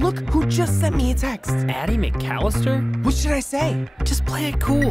Look who just sent me a text. Addie McCallister? What should I say? Just play it cool.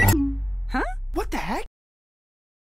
Huh? What the heck?